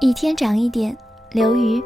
一天长一点，刘瑜。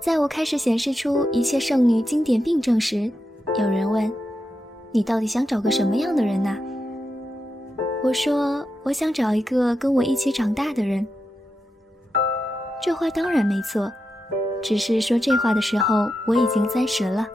在我开始显示出一切剩女经典病症时，有人问：“你到底想找个什么样的人呢？”我说：“我想找一个跟我一起长大的人。”这话当然没错，只是说这话的时候我已经三十了。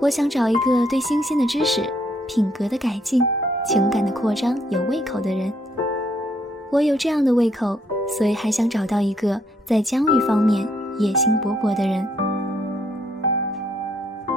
我想找一个对新鲜的知识、品格的改进、情感的扩张有胃口的人。我有这样的胃口，所以还想找到一个在疆域方面野心勃勃的人。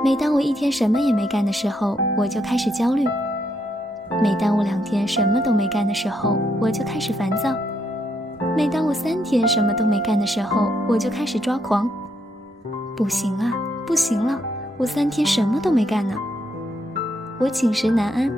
每当我一天什么也没干的时候，我就开始焦虑；每当我两天什么都没干的时候，我就开始烦躁；每当我三天什么都没干的时候，我就开始抓狂。不行啊，不行了，我三天什么都没干呢。我寝食难安，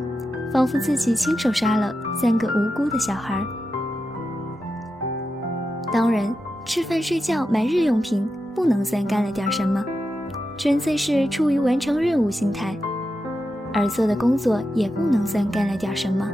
仿佛自己亲手杀了三个无辜的小孩。当然，吃饭、睡觉、买日用品不能算干了点什么，纯粹是出于完成任务心态；而做的工作也不能算干了点什么，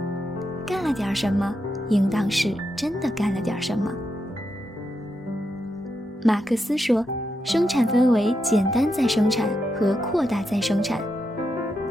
干了点什么，应当是真的干了点什么。马克思说，生产分为简单再生产和扩大再生产，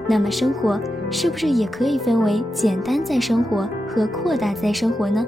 那么生活是不是也可以分为简单再生活和扩大再生活呢？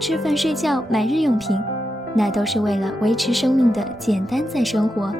吃饭、睡觉、买日用品，那都是为了维持生命的简单再生活。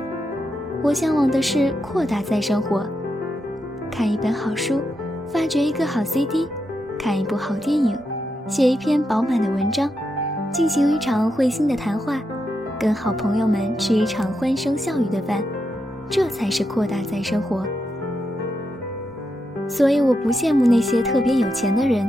我向往的是扩大再生活。看一本好书，发掘一个好 CD，看一部好电影，写一篇饱满的文章，进行一场会心的谈话，跟好朋友们吃一场欢声笑语的饭，这才是扩大再生活。所以我不羡慕那些特别有钱的人，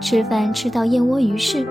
吃饭吃到燕窝鱼翅。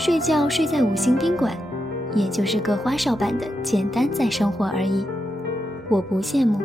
睡觉睡在五星宾馆，也就是个花哨版的简单再生活而已。我不羡慕，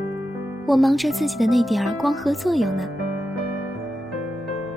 我忙着自己的那点儿光合作用呢。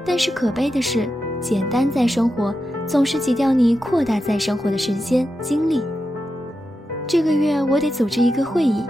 但是可悲的是，简单再生活总是挤掉你扩大再生活的时间精力。这个月我得组织一个会议，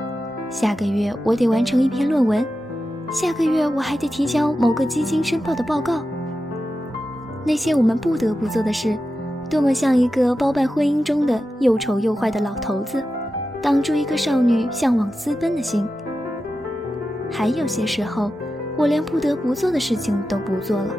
下个月我得完成一篇论文，下个月我还得提交某个基金申报的报告。那些我们不得不做的事。多么像一个包办婚姻中的又丑又坏的老头子，挡住一个少女向往私奔的心。还有些时候，我连不得不做的事情都不做了。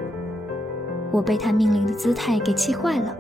我被他命令的姿态给气坏了。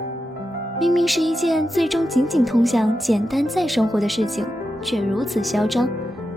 明明是一件最终仅仅通向简单再生活的事情，却如此嚣张，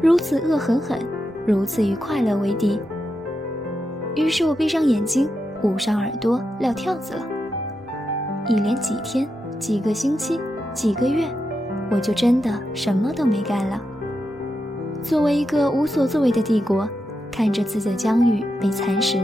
如此恶狠狠，如此与快乐为敌。于是我闭上眼睛，捂上耳朵，撂跳子了。一连几天、几个星期、几个月，我就真的什么都没干了。作为一个无所作为的帝国，看着自己的疆域被蚕食。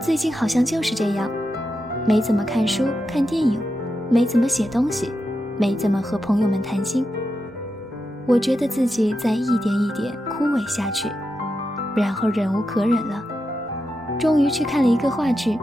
最近好像就是这样，没怎么看书、看电影，没怎么写东西，没怎么和朋友们谈心。我觉得自己在一点一点枯萎下去，然后忍无可忍了，终于去看了一个话剧。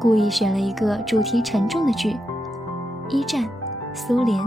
故意选了一个主题沉重的剧，一战、苏联、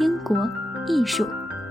英国、艺术、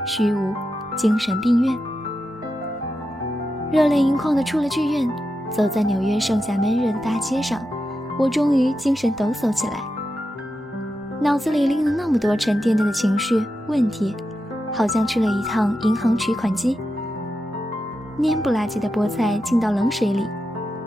虚无、精神病院。热泪盈眶的出了剧院，走在纽约盛夏闷热的大街上，我终于精神抖擞起来。脑子里拎了那么多沉甸甸的情绪问题，好像去了一趟银行取款机。蔫不拉几的菠菜浸到冷水里，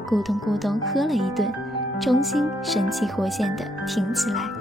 咕咚咕咚喝了一顿。重新神气活现的挺起来。